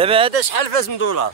دابا هذا شحال فاز من دولار؟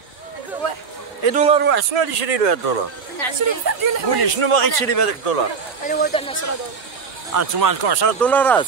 واحد اي دولار واحد شنو غادي يشري له هذا الدولار؟ 20 ديال الحوايج قولي شنو باغي تشري بهذاك الدولار؟ أنا عندنا 10 دولار. أنتم عندكم 10 دولارات.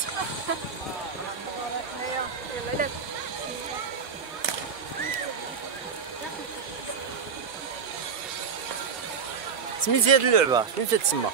سميتي هذه اللعبة شنو تتسمى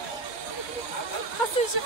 خاصو يجي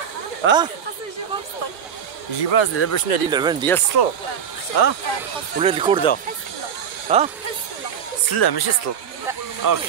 ها خاصو يجي بوسط جيبها دابا شنو هذه اللعبة ديال السطل؟ ها؟ ولا الكردة؟ ها؟ السله ماشي السطل أوكي.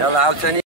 يلا عاوتاني.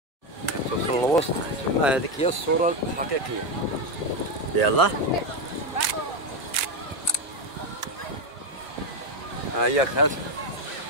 توصل الوسط هذيك هي الصورة الحقيقية. يلا. ها هي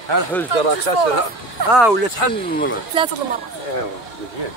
ها الحجة راه خاسرة آه ولات شحال من مرة ثلاثة المرة ايوا مزيان.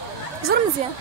زر مزيان.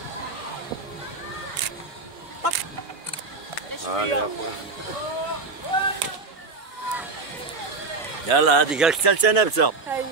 يلا هذه قالك ثالثة نبتة. ها هي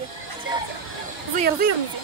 زير زير مزيان.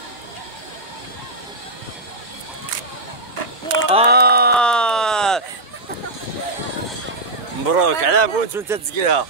آه. مبروك على بوت وانت تسقيها.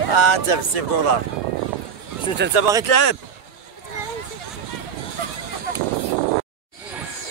آه انت في السيف دولار. شنو انت باغي تلعب؟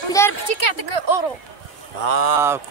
داير بختي كيعطيك أورو. آه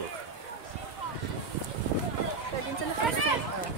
خاصك يلا.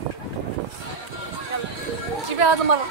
جيبيها هاد المرة.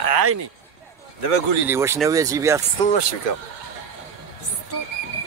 عيني. دابا قولي لي واش ناوية تجيبيها في السطل ولا الشبكة؟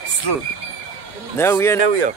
السطل. ناوية ناوية.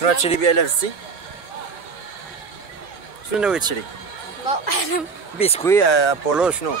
شنو غتشري بها لابستي شنو ناوية تشري؟ لا أعلم. بسكوي بولو شنو؟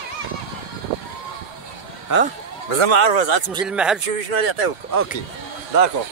ها؟ مازال ما عارفه زعما تمشي للمحل تشوفي شنو غادي يعطيوك. أوكي. داكور.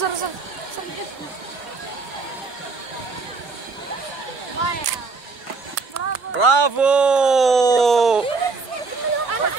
زر زر برافو!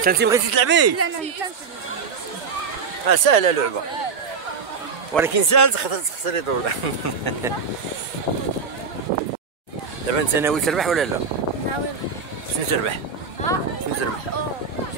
كنتي بغيتي تلعبي لا لا آه سهلة اللعبة. ولكن سهل تخسر- تخسري طول دابا انت ناوي تربح ولا لا؟ ناوي. شنو تربح؟ شنو تربح.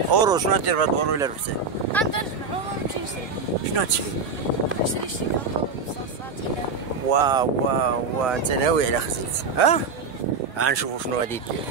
أورو شنو غدير بهاد الاورو الا ربحتي غندير نمشي نشري شنو غتشري واو واو واو انت ناوي على خزيت ها غنشوفوا شنو غادي دير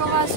خلاص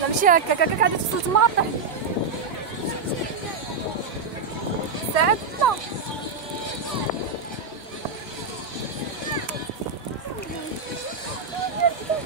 لا ماشي هكا هكا قاعدة توصل تما طيح ساعد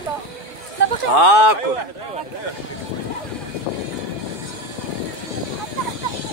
لا لا باقي هاكو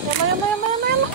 يلا يلا يلا يلا يلا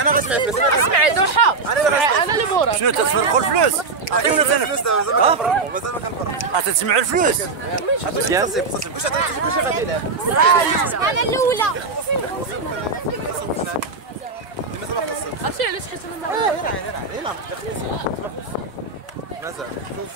أنا غسمع فلوس أنا غسمع اسمعي دوحة أنا أنا اللي مورا شنو تتفرقوا الفلوس عطيونا غسمع أنا فلوس دابا مازال ما كنفرقوا مازال ما كنفرقوا غتسمعوا الفلوس. مزيان كلشي غادي أنا الأولى. عرفتي علاش حيت أنا يلا مازال.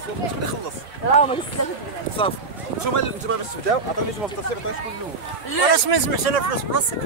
شوف يخلص راه ما قلت صافي نتوما نتوما باش تبداو عطوني نتوما في التصوير عطوني شكون الأول. علاش ما نجمعش أنا فلوس بلاصتك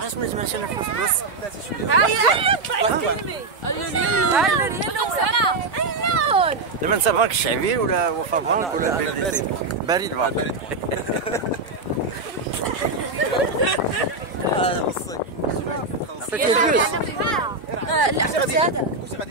علاش ما نجمعش أنا فلوس بلاصتك شوية دابا دابا انت بنك الشعبي ولا وفا بنك ولا بريد بريد بريد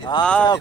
آه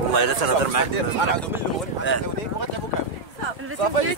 والله الا تنهضر معاك صافي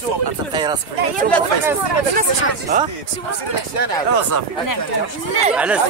كامل تلقاي راسك في اليوتيوب والفيسبوك ها علاش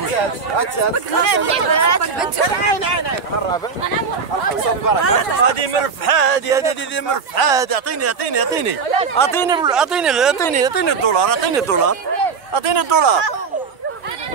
مرفحة هذه هذه هذه مرفحة هذه اعطيني اعطيني اعطيني اعطيني اعطيني اعطيني اعطيني الدولار اعطيني الدولار اعطيني الدولار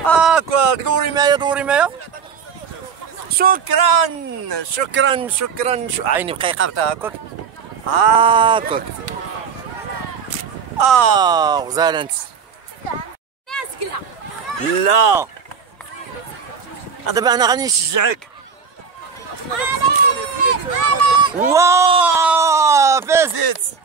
هاكاك دوري معايا دوري معايا شكرا شكرا شكرا. عيني بقى يقابطها هاكاك هاكاك آه غزال أنت. لا. دابا أنا غادي نشجعك. واه فازت.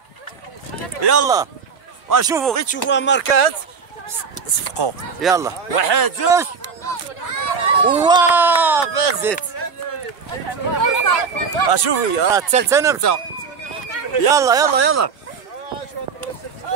يلا. شوفوا غير تشوفوها ماركات. صفقوا يلا. واحد جوج. واه فازت. شوفي راه الثالثة نبتة. يلا يلا يلا.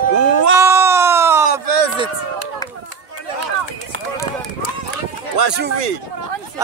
واه فازت وشوفي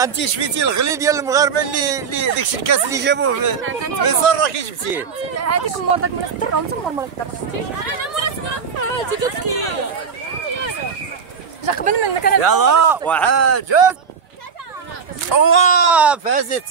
انت شفيتي الغلي ديال المغاربه اللي اللي داكشي الكاس اللي جابوه في مصر راكي جبتيه هذيك مرتك من الدر وانت من الدر جا قبل منك أنا يلا واحد جوج واه فازت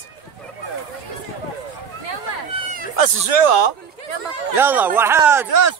اشجعوها يلا واحد جوج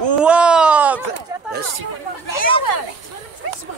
واه هاشتي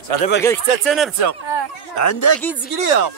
دابا قال لك ثلاثة نبتة عندها كي تزقليها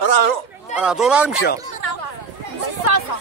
راه راه دولار مشى. يلا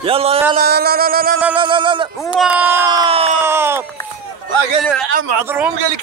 يلا يلا لا لا لا لا لا لا لا لا واه راه قال لي قال لك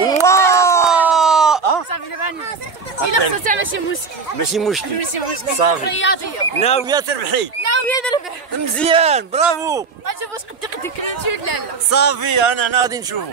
واه آه؟ صافي دابا الا خسرتها ماشي مشكل ماشي مشكل ماشي مشكل صافي رياضيه ناوية تربحي ناوية نربح مزيان برافو غنشوف واش قد قد كرنتي ولا لا صافي أنا أنا غادي نشوفو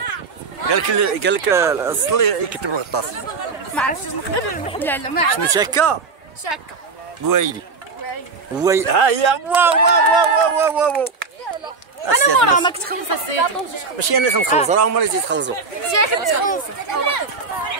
قال لك قال لك اصلي يكتب الغطاس ما عرفتش نقدر نربح ولا لا ما عرفتش مشكا شاكه ويلي وي ها هي واو واو واو واو واو أنا ورا ما كتخلص السيد ماشي أنا تنخلص راه هما اللي تيتخلصوا انت كتخلص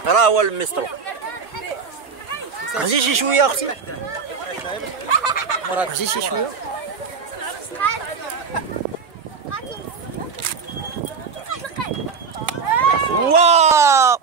راه هو الميسترو عزي شي شوية أختي. عزي شي شوية. واو.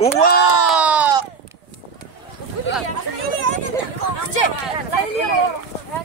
واو!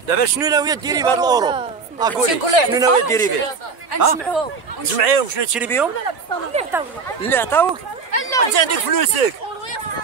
دابا شنو ناويه ديري بهاد الأورو؟ اقولي شنو ناويه ديري به نسمعوه تجمعيهم شنو تشري بهم اللي عطاوك أنت عندك فلوسك.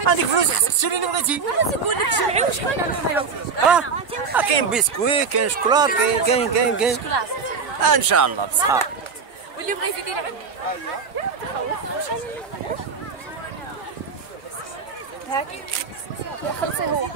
عندك فلوس خصك تشري اللي بغيتي. نقول لك جمعي وشحال ها؟ آه، كاين بسكوي كاين شوكولات كاين كاين كاين كاين. ان شاء الله بصحة واللي بغى يزيد يلعب خلصي هو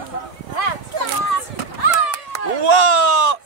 واو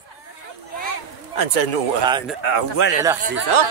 انت عوال على خسيت ها؟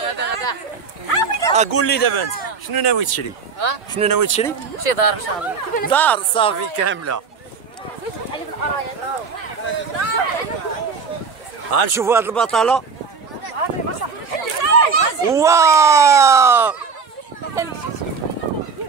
أقول لي دابا أنت شنو ناوي تشري؟ شنو ناوي تشري؟ شي دار إن شاء الله. دار صافي كاملة. غنشوفوا هاد البطالة؟ واو!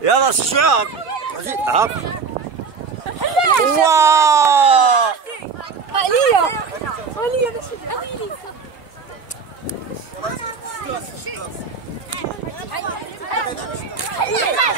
يلا الشعب هاب واو. عليا عليا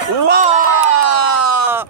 واو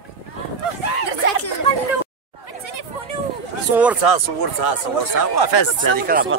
صورتها صورتها صورتها. وفازت هذيك راه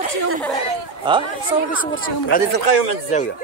ها؟ صوري صورتيهم غادي تلقايهم عند الزاوية.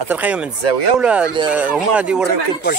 غتلقايهم عند الزاوية ولا لا- هما غادي يوريوك ال page.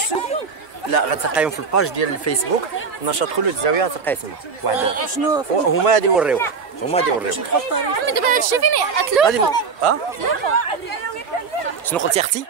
لا غتلقايهم في ال page ديال الفيسبوك. النشاط كله الزاوية غتلقاي تما واحد شنو؟ هما غادي يوريوك. هما غادي يوريوك. عمي دابا هادشي فين؟ غادي ها؟ شنو قلتي أختي؟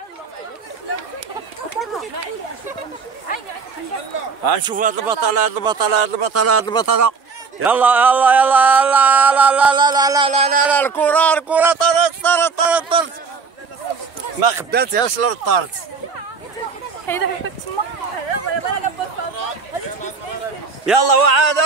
غنشوفوا هاد البطاله هاد البطاله هاد البطاله هاد البطاله يلا يلا يلا يلا لا لا لا لا لا لا لا لا الكرة الكرة طرت طرت طرت طرت ما خداتهاش لو طارت حيدا حيدا تما يلا وعاد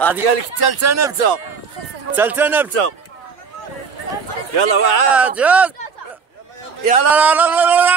هذه قالك الثالثة نبتة الثالثة نبتة يلا وعاد يلا يلا لا لا لا لا لا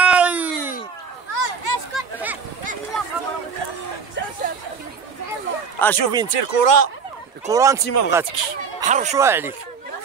اشوفي إنت الكرة الكرة أنت ما بغاتكش. حرشوها عليك.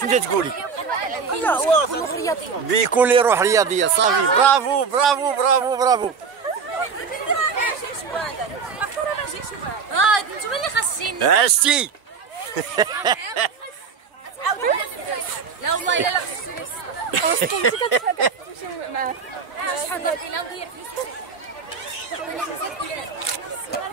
شنو تقولي؟ بكل روح رياضية صافي. برافو برافو برافو برافو. عشتي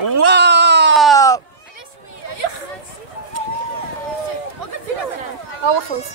واو! هو خلص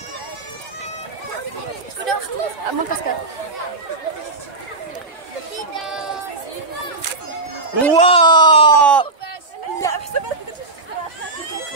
من كاسكات واو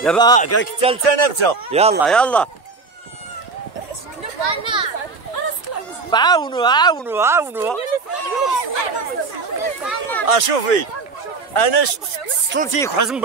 دابا قالك الثالثة نبتة يلا يلا عاونوا عاونوا عاونوا اشوفي أنا شت سلتيك حزن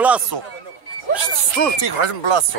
بلاصتو شت سلتيك حزن بلاصتو.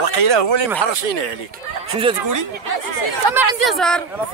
وقيلا هو اللي محرشين عليك. شنو تقولي ما عندي زهر.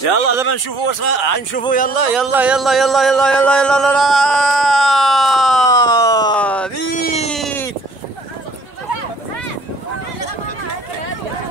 يلا دابا نشوفوا واش غا- نشوفوا يلا يلا يلا يلا يلا يلا يلا يلا يلا. بيت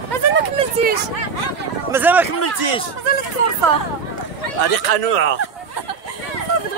مازال ما كملتيش. مازال ما كملتيش. مازال لك فرصه هذه قنوعة.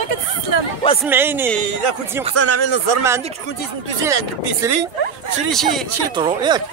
كتستسلم واسمعيني اذا كنتي مقتنع بان الزهر ما عندك كنتي تمشي عند البيسري شري شي شي طرو ياك.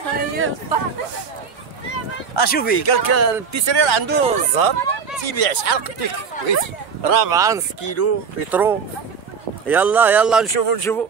صح. أشوفي قال لك البيسري راه عنده الزهر تيبيع شحال قديك بغيتي رابعه نص كيلو لترو يلا يلا نشوفوا نشوفوا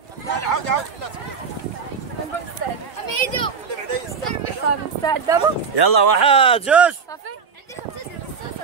صافي مستعد دابا يلا واحد جوج. صافي.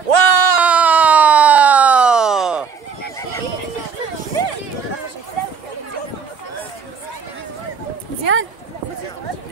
واو! مزيان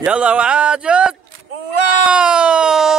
يلا جوج واو!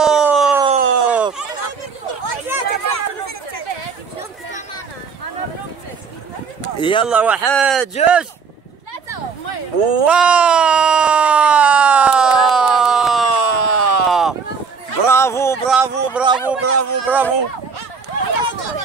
يلا جوج واو! برافو برافو برافو برافو برافو.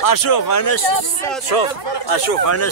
أشوف أنا شوف أشوف أنا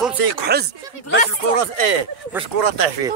صلتي كحز باش الكرة إيه باش الكرة طيح فيه.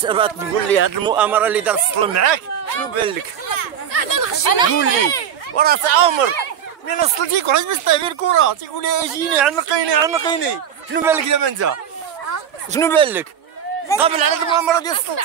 تبغى تقول لي هذه المؤامرة اللي دار السطل معاك شنو بان لك؟ قول لي. وراه عمر من صلتي كحز باش طيح فيه الكرة. تيقول لي اجيني عنقيني عنقيني. شنو بان لك دابا انت؟ شنو بان لك؟ قبل على المؤامرة ديال السطل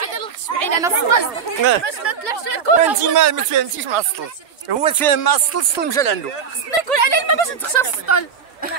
بعيد أنا الصغر إيه. باش ما تلعبش الكره انت ما ما تفهمتيش مع السطل هو تفهم مع السطل السطل مشى لعنده نكون على الماء باش نتخشى في السطل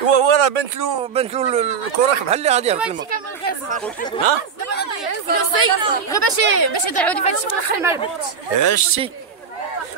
هو هو راه بانت له بانت له الكرة بحال اللي غادي يهبط الماء ها؟ غير باش باش يضيعوا لي فهادشي في الآخر ما ربحت شتي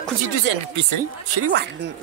كنتي دوزي عند البيسري؟ تشري واحد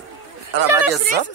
رابعه ديال الزهر.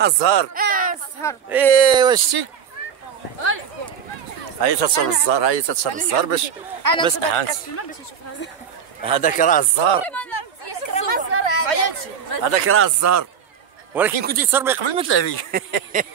الزهر. آه الزهر. إيوا شتي هاي تتصل الزهر هاي تتصل الزهر باش باش هانت. هذاك راه الزهر. هذاك راه الزهر. ولكن كنتي تسربي قبل ما تلعبي.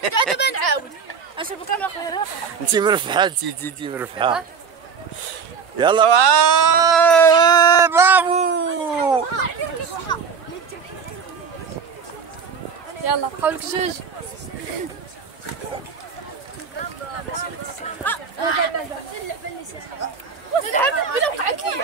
دابا نعاود. نشوف كامل خير. انت مرفحه انت انت مرفحه يلا آه، برافو! يلا بقاو لك جوج.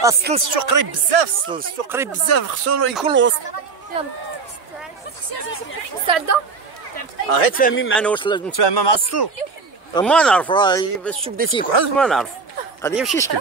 أصل ستو قريب بزاف أصل ستو قريب بزاف خصو يكون الوسط. يلا. مستعده غير تفهمي معنا واش نتفاهمها مع الصل. ما نعرف راه باش شو بديتي كحل ما نعرف. قضيه ماشي شكل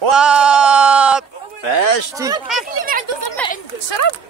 واه اللي ما عنده زر ما عنده شرب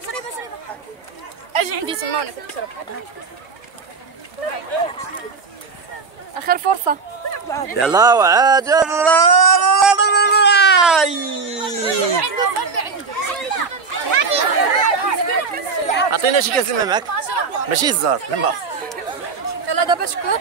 أجي عندي تما وأنا كنشرب. آخر فرصة. يلا وعاد عنده زر ما عنده عطينا شي كاس الماء معاك؟ ماشي الزهر الماء يلا دابا شكون؟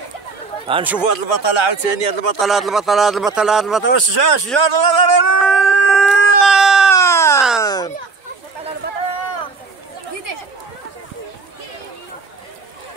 غنشوفوا هاد البطلة عاوتاني هاد البطلة هاد البطلة هاد البطلة هاد البطلة شجاع شجاع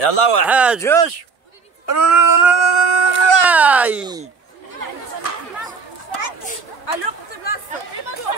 يلا واحد جوج.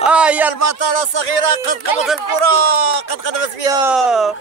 ها هي البطلة الصغيرة قد قضت الكرة قد قدمت بها.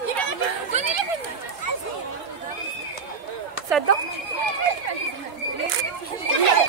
سادة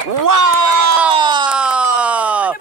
واو!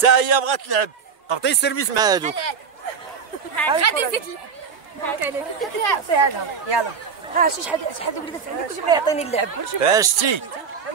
تا هي بغات تلعب. عطي السيرفيس مع هادوك غادي نزيد هذا يلا ها شي شحال شحال ولدت عندك كلشي بغا يعطيني اللعب. شتي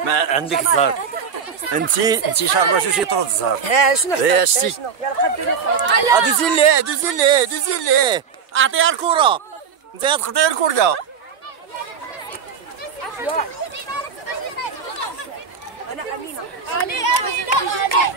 ما عندك الزهر انت انت شاربه شو شي طرد الزهر ها شنو يا شتي. يلا خدوني دوزي ليه دوزي ليه دوزي ليه. أعطيها الكرة انت تاخدي الكرة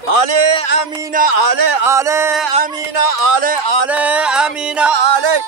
علي أمينة علي. علي أمينة علي علي أمينة علي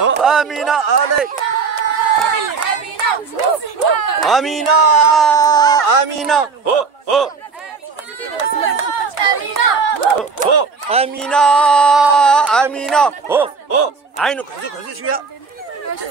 أه، أمينة علي. أمينة. امينه أه، أه، أه، امينه امينه أه، أه. عينك حزوك حزو شوية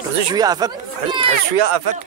حزو شوية عفك حز شوية عفك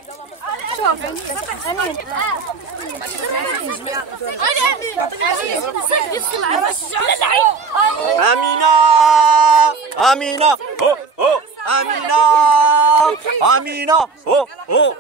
امينه امينه أه، أه. امينه امينه أه،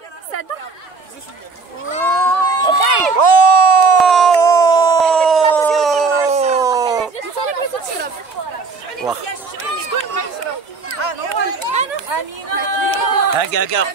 هكا هكا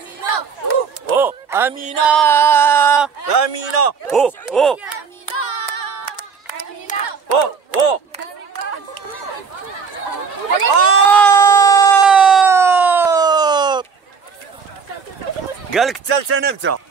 أو امينه امينه أو أو أو أو. قالك الثالثة نبتة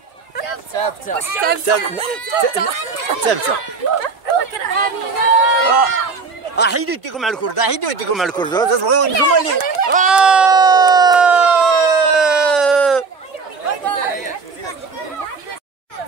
آه، حيدوا يديكم على الكرة حيدوا يديكم على الكرة تبغيو نتوما اللي آه.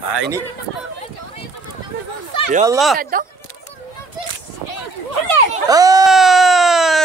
عيني. يلا سادة آه.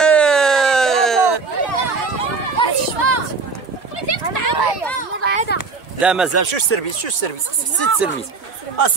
لا مازال. شو ال service؟ شو ال service؟ خصك تزيد ال service.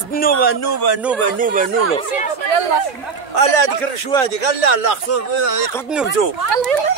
النوبة النوبة النوبة النوبة النوبة يلا على هذيك الرشوة هذيك. لا لا خصو يقبض نوبته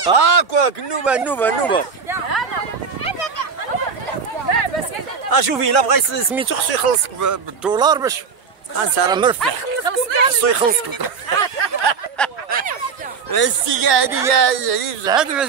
هاكاك النوبة النوبة النوبة آه شوفي إلا بغا سميتو خصو يخلصك بالدولار باش انت راه مرفح خصو يخلصك بالدولار. السي قاعد يزهد باش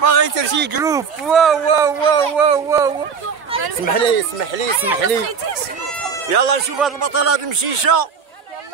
باغي يدير شي جروب واو واو واو واو واو اسمح لي اسمح لي اسمح لي. يلا نشوف هاد البطل هاد المشيشة.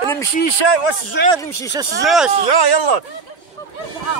المشيشة واش شجعوا هاد المشيشة؟ شجعوا شجعوا يلا.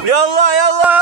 يلا يلا.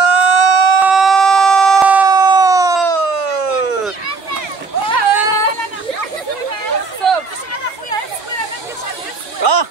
آه.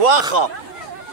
واخا.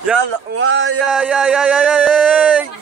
يلا. وا يا يا يا يا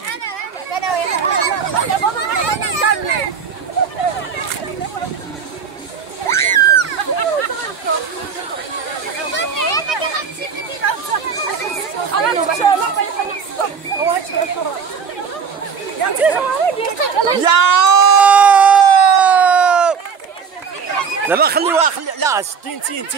دابا خليوها خلي لا ستي انت انت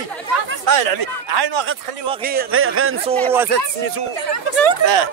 آه لعبي. عينوها غير غير غير نصوروها تات سنيتو آه.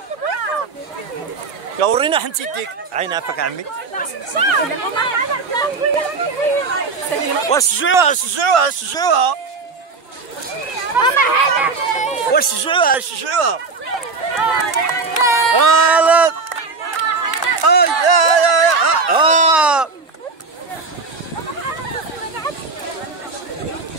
يا ورينا حنت يديك. عينها فك عمي. واش شجعوها شجعوها شجعوها واش شجعوها شجعوها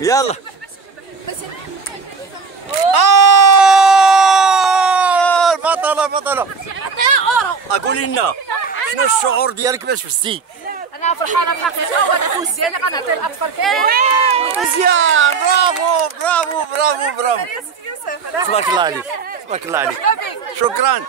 يلا. آه البطلة البطلة أقولي لنا شنو الشعور ديالك باش فزتي؟ أنا فرحانة بحقيقة وأنا فوز ديالي غنعطي الأطفال. كاملين مزيان. برافو برافو برافو برافو. تبارك الله عليك تبارك الله عليك. شكرا.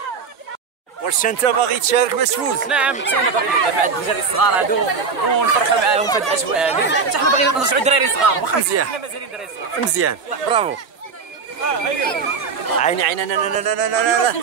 واش انت باغي تشارك باش تفوز؟ نعم. أنا باغي على الدراري الصغار هادو. ونفرحوا معاهم في هاد الأجواء هادي. حتى حنا باغيين نرجعوا الدراري صغار واخا مزيان. دراري مزيان. برافو. عيني عيني لا لا لا لا لا لا لا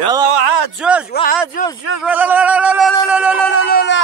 يلا واحد جوج واحد جوج جوج لا لا لا لا لا لا لا لا لا لا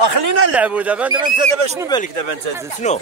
آه، خلينا نلعبوا دابا دابا انت دابا شنو بالك دابا انت شنو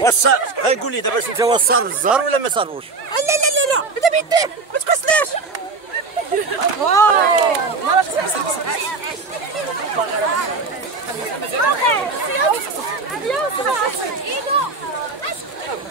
واش غيقول لي دابا انت واش صار الزهر ولا ما صاروش لا لا لا لا بدا بيديه ما تكسلاش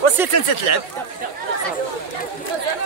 وسير أنت تلعب.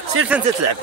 سير أنت تلعب.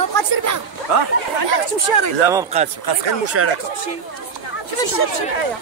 أوه! بقات تربح ها؟ تمشي راه لا ما بقاتش. بقات غير المشاركه كيفاش تمشي معايا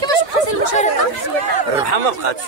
كيفاش بقات المشاركة؟ الربحة ما بقاتش.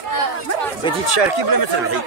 بديتي تشاركي بلا ما تربحي.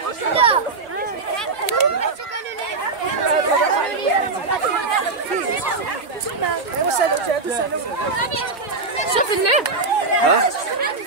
شوف اللعب. ها؟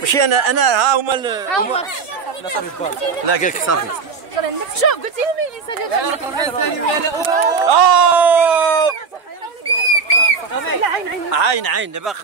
ماشي أنا أنا ها هما ال- هما لا قال لك صافي. شوف قلت لهم أوه! عين عين. دابا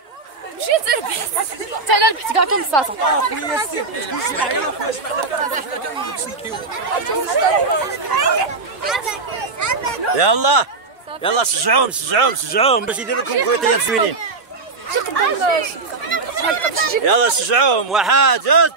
مشيت ربحت حتى أنا ربحت كاع مصاصة. يلا. يلا شجعوهم شجعوهم شجعوهم باش يديروا لكم كويتيات زوينين يلا شجعوهم واحد جوج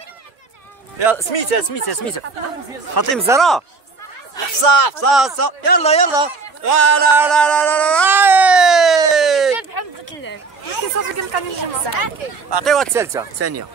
يلا سميتها سميتها سميتها. حطيم الزهرة حفصة حفصة حفصة يلا يلا. لا لا لا لا لا لا. بحمدك الله لكن الثالثة الثانية.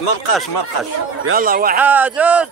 ما بقاش ما بقاش. يلا واحد جوج.